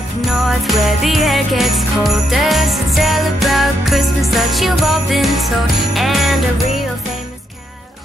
Up north where the air gets cold. colder So tell about Christmas that you've all been told. And a real famous cat.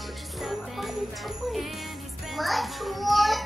My toy,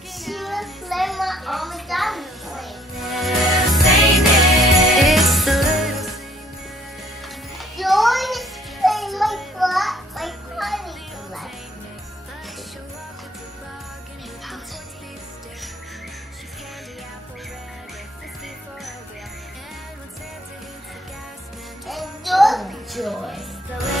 and joy.